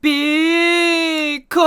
비콘!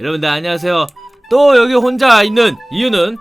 여러분들 안녕하세요. 또 여기 혼자 있는 이유는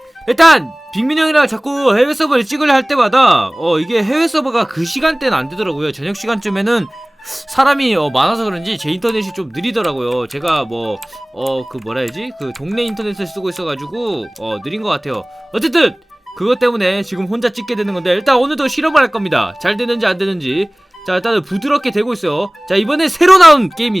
일단 빅민 형이랑 자꾸 해외 서버를 찍으려 할 때마다 어 이게 해외 서버가 그 시간대는 안 되더라고요. 저녁 시간쯤에는 사람이 어, 많아서 그런지 제 인터넷이 좀 느리더라고요. 제가 뭐 어 그 뭐라 해야지? 그 동네 인터넷을 쓰고 있어가지고 어 느린 것 같아요. 어쨌든 그것 때문에 지금 혼자 찍게 되는 건데 일단 오늘도 실험을 할 겁니다. 잘 되는지 안 되는지 자 일단은 부드럽게 되고 있어요. 자 이번에 새로 나온 게임이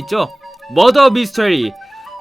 있죠? 머더 미스터리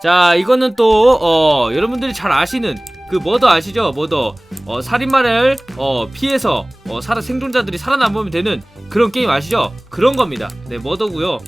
자 이거는 또 어, 여러분들이 잘 아시는 그 머더 아시죠? 머더 어, 살인마를 어, 피해서 어, 살아 생존자들이 살아남으면 되는 그런 게임 아시죠? 그런 겁니다. 네 머더고요.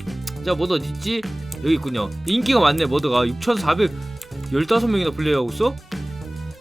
자 머더 어디 있지? 여기 있군요. 인기가 많네 머더가 6415명이나 플레이하고 있어?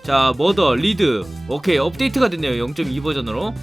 자 머더 리드 오케이 업데이트가 됐네요. 0.2 버전으로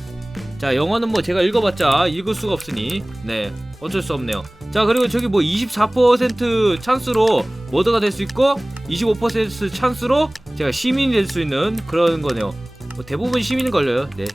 자 영어는 뭐 제가 읽어봤자 읽을 수가 없으니 네 어쩔 수 없네요. 자 그리고 저기 뭐 24% 찬스로 머더가 될 수 있고 25% 찬스로 제가 시민이 될 수 있는 그런 거네요. 뭐 대부분 시민인 걸려요. 네자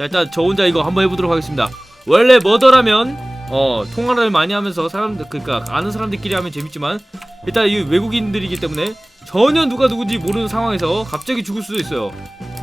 일단 저 혼자 이거 한번 해보도록 하겠습니다. 원래 머더라면 어 통화를 많이 하면서 사람들 그니까 아는 사람들끼리 하면 재밌지만 일단 이 외국인들이기 때문에 전혀 누가 누군지 모르는 상황에서 갑자기 죽을 수도 있어요.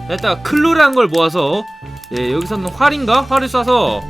자, 일단 클로레한 걸 모아서 예 여기서는 활인가 활을 쏴서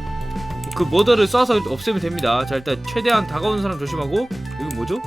그 머더를 쏴서 없애면 됩니다. 자 일단 최대한 다가오는 사람 조심하고 여기 뭐죠?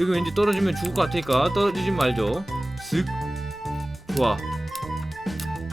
여기 왠지 떨어지면 죽을 것 같으니까 떨어지지 말죠. 쓱 좋아.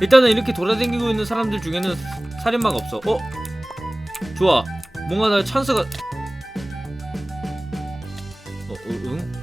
일단은 이렇게 돌아다니고 있는 사람들 중에는 살인마가 없어. 어? 좋아. 뭔가 나 찬스가 어, 어 응?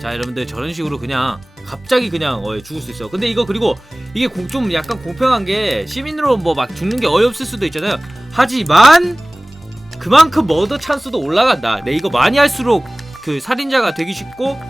자 여러분들 저런 식으로 그냥 갑자기 그냥 어, 죽을 수 있어. 근데 이거 그리고 이게 공, 좀 약간 공평한 게 시민으로 뭐 막 죽는 게 어이없을 수도 있잖아요. 하지만 그만큼 머더 찬스도 올라간다. 네 이거 많이 할수록 그 살인자가 되기 쉽고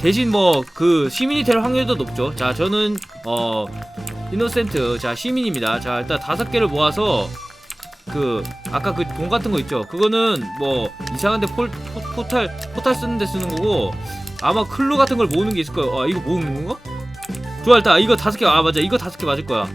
대신 뭐 그 시민이 될 확률도 높죠. 자 저는 어 이노센트 자 시민입니다. 자 일단 다섯 개를 모아서 그 아까 그 돈 같은 거 있죠. 그거는 뭐 이상한데 폴, 포, 포탈 포탈 쓰는 데 쓰는 거고 아마 클루 같은 걸 모으는 게 있을 거예요. 아 이거 모으는 건가? 좋아 일단 이거 다섯 개아 맞아 이거 다섯 개 맞을 거야.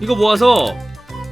이거 모아서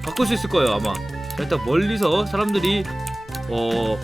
바꿀 수 있을 거예요 아마. 자, 일단 멀리서 사람들이 어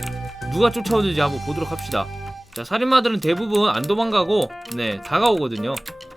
누가 쫓아오는지 한번 보도록 합시다. 자 살인마들은 대부분 안 도망가고 네 다가오거든요.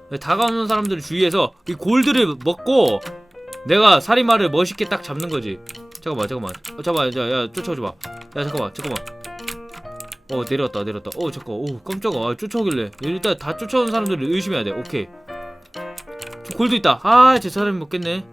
네, 다가오는 사람들을 주의해서 이 골드를 먹고 내가 살인마를 멋있게 딱 잡는 거지. 잠깐만 잠깐만. 어, 잠깐만 야 야 쫓아오지 마. 야 잠깐만 잠깐만. 어 내렸다 내렸다. 어 잠깐. 오 깜짝아 아, 쫓아오길래 일단 다 쫓아오는 사람들을 의심해야 돼. 오케이. 저 골드 있다. 아제 사람이 먹겠네.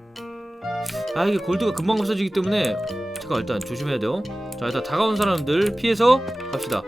아 이게 골드가 금방 없어지기 때문에 잠깐 일단 조심해야 돼요. 자 일단 다가온 사람들 피해서 갑시다.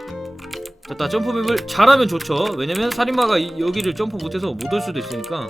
자, 나 점프맵을 잘하면 좋죠. 왜냐면 살인마가 이- 여기를 점프 못해서 못 올 수도 있으니까.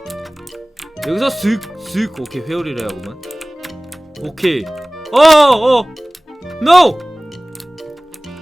여기서 쓱쓱 오케이 회오리를 해야구만. 오케이. 어 어. NO.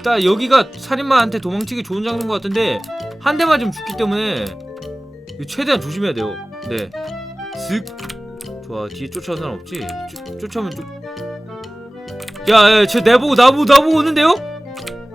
딱 여기가 살인마한테 도망치기 좋은 장소인 것 같은데 한 대만 좀 죽기 때문에 최대한 조심해야 돼요. 네. 쓱. 좋아 뒤에 쫓아오는 사람 없지? 쫓, 쫓아오면 좀. 야야 쟤 내보고 나보고 나보고 오는데요?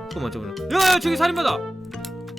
잠깐만 잠깐만. 야 야 저기 살인마다.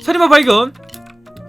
살인마 발견.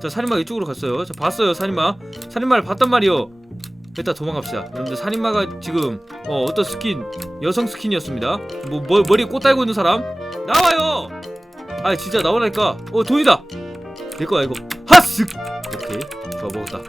자 살인마 이쪽으로 갔어요. 자 봤어요 살인마. 살인마를 봤단 말이요. 일단 도망갑시다. 여러분들 살인마가 지금 어, 어떤 스킨 여성 스킨이었습니다. 뭐, 뭐 머리에 꽃 달고 있는 사람 나와요. 아 진짜 나오라니까. 어 돈이다. 내 거야 이거. 하스. 오케이 좋아 먹었다.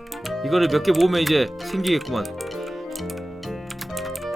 이거를 몇 개 모으면 이제 생기겠구만.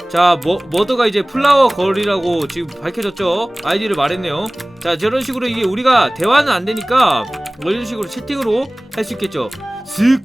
자, 머, 머더가 이제 플라워 걸이라고 지금 밝혀졌죠? 아이디를 말했네요. 자, 저런 식으로 이게 우리가 대화는 안 되니까 뭐 이런 식으로 채팅으로 할 수 있겠죠? 슥!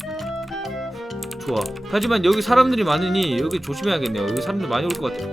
좋아. 하지만 여기 사람들이 많으니 여기 조심해야겠네요. 여기 사람들 많이 올 것 같아.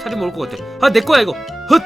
살인 올것 같아. 아, 내 거야, 이거! 헛!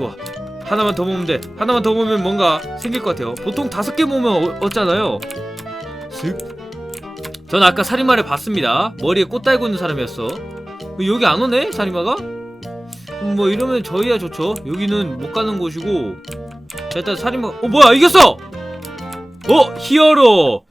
좋아. 하나만 더 모으면 돼. 하나만 더 모으면 뭔가 생길 것 같아요. 보통 다섯 개 모으면 어, 얻잖아요. 슥! 전 아까 살인마를 봤습니다. 머리에 꽃 달고 있는 사람이었어. 여기 안 오네 살인마가? 음, 뭐 이러면 저희야 좋죠. 여기는 못 가는 곳이고. 자 일단 살인마. 어 뭐야 이겼어? 어 히어로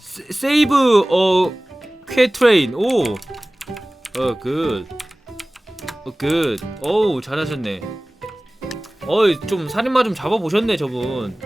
세, 세이브 어 쾌트레인 오. 어 굿. 어 굿. 어우 잘하셨네. 어이 좀 살인마 좀 잡아보셨네 저분.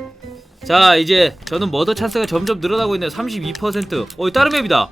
자 이제 저는 머더 찬스가 점점 늘어나고 있네요 32% 어이 다른 맵이다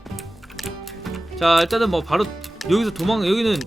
자 일단은 뭐 바로 여기서 도망 여기는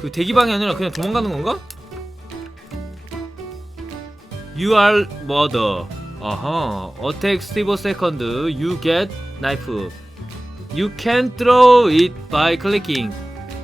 그 대기방이 아니라 그냥 도망가는 건가? You are murder. 아하. Attack Steve second. You get knife. You can throw it by clicking.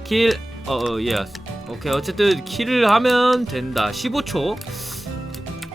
Kill. 어, 어 yes. 오케이. 어쨌든 킬을 하면 된다. 15초.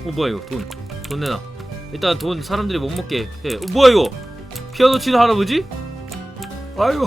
어 뭐야 이거 돈. 돈 내놔. 일단 돈 사람들이 못 먹게 해. 어, 뭐야 이거? 피아노 치는 할아버지? 아이고.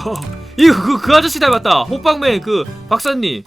이거 그, 그 아저씨 닮았다. 호빵맨 그 박사님.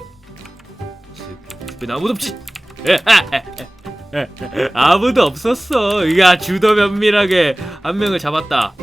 주변에 아무도 없지. 아무도 없었어. 야 주도 면밀하게 한 명을 잡았다.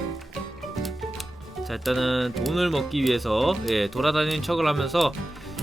자 일단은 돈을 먹기 위해서 예 돌아다니는 척을 하면서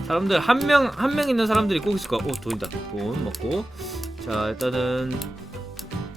사람들 한 명 한 명 있는 사람들이 꼭 있을 거야. 오 돈이다. 돈 먹고 자 일단은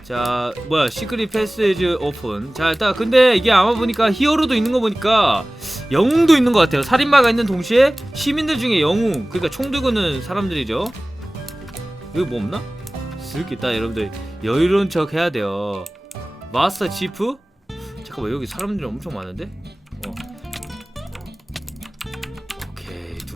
자 뭐야 시크릿 패스지 오픈. 자 일단 근데 이게 아마 보니까 히어로도 있는 거 보니까 영웅도 있는 것 같아요. 살인마가 있는 동시에 시민들 중에 영웅 그러니까 총 들고는 사람들이죠. 여기 뭐 없나? 쓱 있다 여러분들 여유로운 척 해야 돼요. 마스터 지프? 잠깐만 여기 사람들이 엄청 많은데?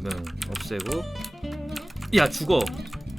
두 명 없애고. 야 죽어.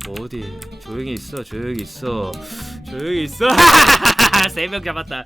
뭐 어디? 조용히 있어 조용히 있어. 조용히 있어. 세 명 잡았다.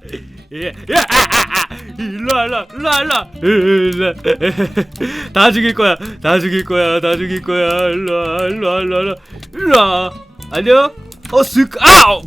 예, 야, 아, 아, 아. 일로 와, 일로 와, 일로 와, 일로 와. 일로 와. 다 죽일 거야 다 죽일 거야 다 죽일 거야. 일로 와 일로 와 일로 와 일로 와. 안녕. 어쓱 아우.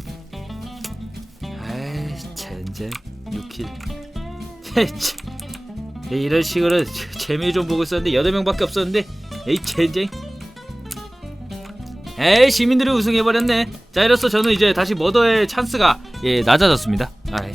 아이 젠젠 6킬. 이런 식으로 재미 좀 보고 있었는데 8명밖에 없었는데 에이 젠젠 에이 시민들이 우승해버렸네. 자 이로써 저는 이제 다시 머더의 찬스가 예 낮아졌습니다. 아이.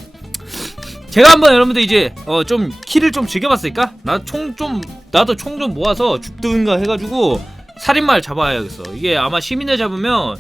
제가 한번 여러분들 이제 어 좀 키를 좀 즐겨봤으니까? 나 총 좀 나도 총 좀 모아서 죽든가 해가지고 살인마를 잡아야겠어. 이게 아마 시민을 잡으면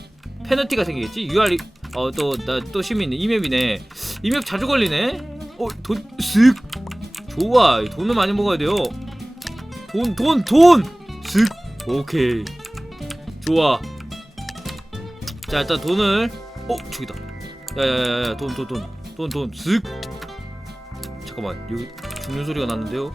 페널티가 생기겠지? UR 어또 나 또 시민 이맵이네. 이맵 자주 걸리네. 어돈쓱 좋아. 이 돈을 많이 먹어야 돼요. 돈 돈 돈 쓱 오케이. 좋아. 자 일단 돈을. 어 저기다. 야야야야 돈 돈 돈. 돈 돈쓱 잠깐만 여기 죽는 소리가 났는데요?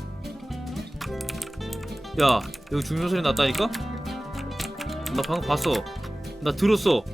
야 여기 죽는 소리 났다니까? 나 방금 봤어. 나 들었어.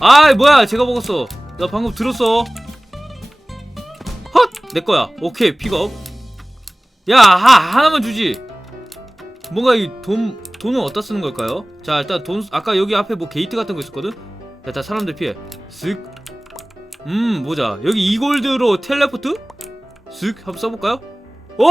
아이 뭐야. 제가 먹었어. 나 방금 들었어. 헛! 내거야. 오케이 픽업. 야 하, 하나만 주지 뭔가 이 돈 돈은 어디다 쓰는 걸까요? 자 일단 돈 아까 여기 앞에 뭐 게이트 같은 거 있었거든? 자, 일단 사람들 피해. 쓱음 보자. 여기 이골드로 텔레포트? 쓱 한번 써볼까요? 오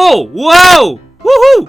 와우! 후후!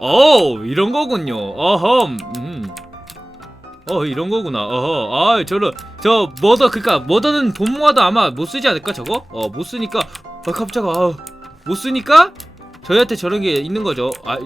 오 이런 거군요. 어험 음. 어 이런 거구나. 어허. 아 저런 저 머더 그니까 머더는 돈 모아도 아마 못 쓰지 않을까 저거? 어 못 쓰니까. 아 깜짝아. 아, 못 쓰니까 저희한테 저런 게 있는 거죠. 아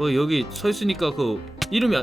그 여기 서 있으니까 그 이름이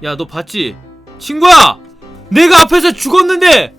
야너 봤지? 친구야! 내가 앞에서 죽었는데!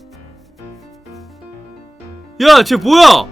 야 쟤 뭐야?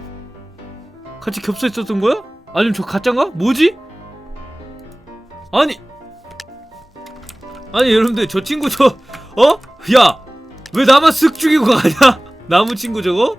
같이 겹쳐 있었던 거야? 아니면 저 가짜인가? 뭐지? 아니 아니 여러분들 저 친구 저 어? 야 왜 나만 쓱 죽이고 가냐 나무 친구 저거?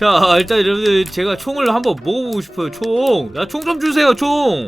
자 일단 여러분들 제가 총을 한번 먹어보고 싶어요 총 나 총 좀 주세요 총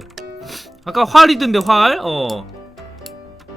아까 활이던데 활어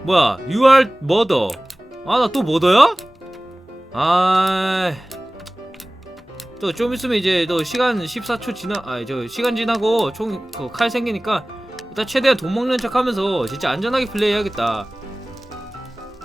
뭐야 You are murder 아나 또 머더야? 아 또 좀 있으면 이제 너 시간 14초 지나 아 저 시간 지나고 총 그 칼 생기니까 일단 최대한 돈 먹는 척 하면서 진짜 안전하게 플레이해야겠다.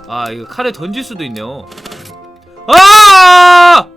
아, 이거 칼에 던질 수도 있네요. 아!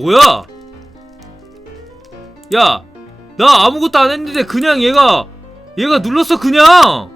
뭐야? 야, 나 아무것도 안 했는데 그냥 얘가 얘가 눌렀어 그냥.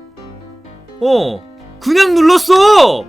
어, 그냥 눌렀어.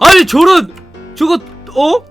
아니 저런 저거 어?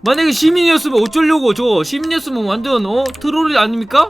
만약에 시민이었으면 어쩌려고 저 시민이었으면 완전 어 트롤이 아닙니까?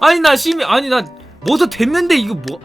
아니 나 시민 아니 나 뭐도 됐는데 이거 뭐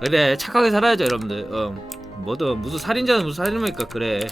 그래 착하게 살아야죠 여러분들 어 뭐도 무슨 살인자는 무슨 살인마니까 그래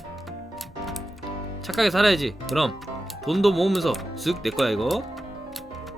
착하게 살아야지 그럼 돈도 모으면서 쓱 내거야 이거?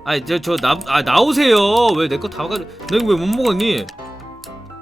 아니 저저나 아, 나오세요. 왜 내 거 다 가져? 너 이거 왜 못 먹었니?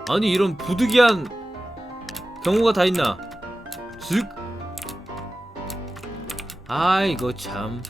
아니 이런 부득이한 경우가 다 있나? 쓱 아이고 참.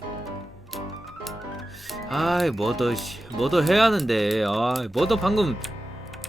아이 머더 씨 머더 해야 하는데. 아 머더 방금.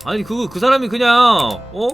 아니 그거 그 사람이 그냥 어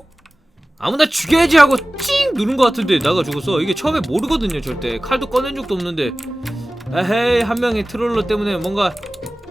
아무나 죽여야지 하고 찡 누른 것 같은데 나가 죽었어. 이게 처음에 모르거든요 절대. 칼도 꺼낸 적도 없는데. 에헤이 한 명의 트롤러 때문에 뭔가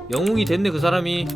영웅이 됐네 그 사람이.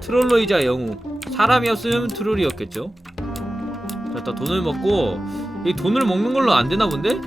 트롤러이자 영웅. 사람이었으면 트롤이었겠죠. 자 일단 돈을 먹고. 이 돈을 먹는 걸로 안 되나 본데?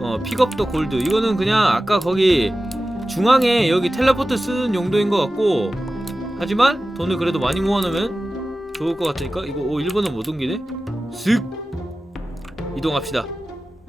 어 픽업 더 골드. 이거는 그냥 아까 거기 중앙에 여기 텔레포트 쓰는 용도인 것 같고. 하지만 돈을 그래도 많이 모아놓으면 좋을 것 같으니까. 이거 오 1번은 못 옮기네 슥 이동합시다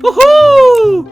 호호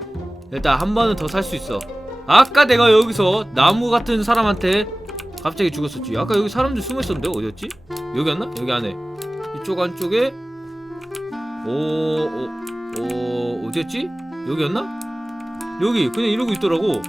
일단 한 번은 더 살 수 있어 아까 내가 여기서 나무 같은 사람한테 갑자기 죽었었지 아까 여기 사람들 숨어있었는데 어디였지? 여기였나? 여기 안에 이쪽 안쪽에 오, 오, 오 어디였지? 여기였나? 여기 그냥 이러고 있더라고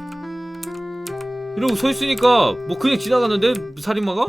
이러고 서 있으니까 뭐 그냥 지나갔는데 살인마가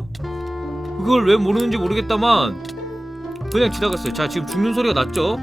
그걸 왜 모르는지 모르겠다만 그냥 지나갔어요. 자 지금 죽는 소리가 났죠.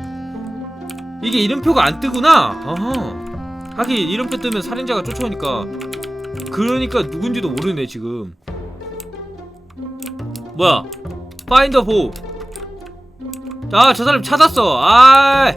이게 이름표가 안 뜨구나. 아하. 하긴 이름표 뜨면 살인자가 쫓아오니까 그러니까 누군지도 모르네 지금. 뭐야? 파인더 보. 자저 사람 찾았어. 아.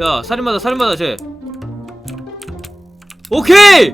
야 살인마다 살인마다 쟤. 오케이!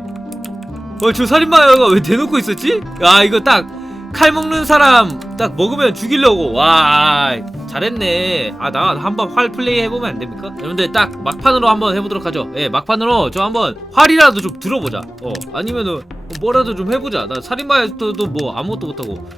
어, 저 살인마가 왜 대놓고 있었지? 야, 이거 딱, 칼 먹는 사람 딱 먹으면 죽이려고. 와, 잘했네. 아, 나 한번 활 플레이 해보면 안 됩니까? 여러분들 딱 막판으로 한번 해보도록 하죠. 예, 막판으로 저 한번 활이라도 좀 들어보자. 어, 아니면은 뭐라도 좀 해보자. 나 살인마에서도 뭐 아무것도 못하고.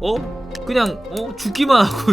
어? 그냥, 어? 죽기만 하고.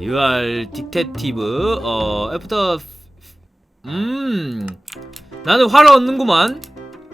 You are detective. 어, after. 음. 나는 화를 얻는구만.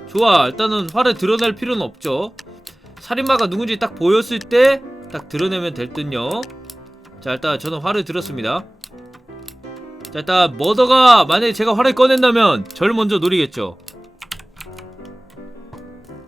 좋아. 일단은 화를 드러낼 필요는 없죠. 살인마가 누군지 딱 보였을 때 딱 드러내면 될 듯요. 자, 일단 저는 화를 들었습니다. 자, 일단 머더가 만약에 제가 화를 꺼낸다면 저를 먼저 노리겠죠.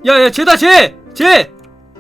야, 야, 쟤다, 쟤! 쟤!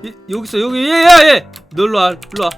이, 여기 있어, 여기, 얘, 야, 얘! 너 일로 와, 일로 와.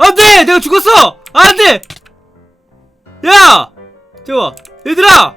안 돼! 내가 죽었어! 안 돼! 야! 저거 얘들아!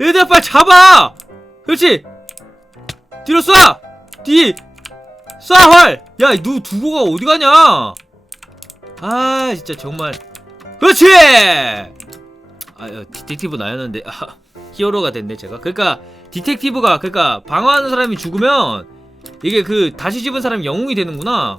얘들아 빨리 잡아! 그렇지! 뒤로 쏴! 뒤! 쏴 활! 야, 너 두고가 어디 가냐? 아, 진짜 정말. 그렇지! 아, 야, 디텍티브 나였는데 아, 히어로가 됐네 제가. 그러니까 디텍티브가 그러니까 방어하는 사람이 죽으면 이게 그 다시 집은 사람이 영웅이 되는구나.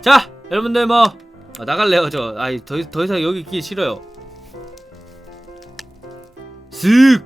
자, 여러분들 뭐 아, 나갈래요 저. 아이 더, 더 이상 여기 있기 싫어요. 쓱.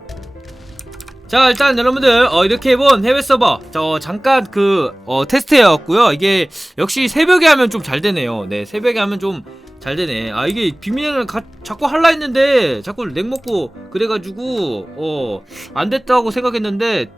자 일단 여러분들 어, 이렇게 해본 해외 서버 저 잠깐 그 어, 테스트해왔고요. 이게 역시 새벽에 하면 좀 잘 되네요. 네 새벽에 하면 좀 잘 되네. 아 이게 빅민을 자꾸 할라 했는데 자꾸 렉 먹고 그래가지고 어 안 됐다고 생각했는데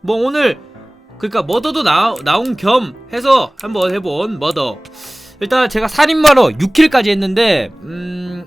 뭐 오늘 그니까 머더도 나, 나온 겸 해서 한번 해본 머더. 일단 제가 살인마로 6킬까지 했는데 음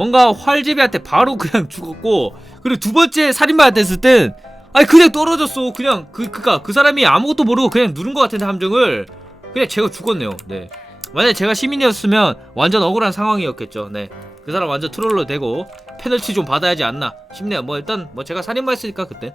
뭔가 활제비한테 바로 그냥 죽었고 그리고 두 번째 살인마한테 했을 땐 아니 그냥 떨어졌어. 그냥 그 그니까 그 사람이 아무것도 모르고 그냥 누른 것 같은데 함정을 그냥 제가 죽었네요. 네. 만약에 제가 시민이었으면 완전 억울한 상황이었겠죠. 네그 사람 완전 트롤러 되고 페널티 좀 받아야지 않나 싶네요. 뭐 일단 뭐 제가 살인마 했으니까 그때.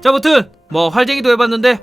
자 아무튼 뭐 활쟁이도 해봤는데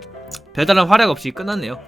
별다른 활약 없이 끝났네요.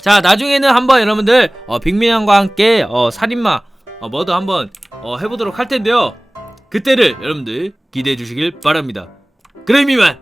자 나중에는 한번 여러분들 어, 빅민형과 함께 어, 살인마 어, 뭐도 한번 어, 해보도록 할 텐데요. 그때를 여러분들 기대해 주시길 바랍니다. 그럼 이만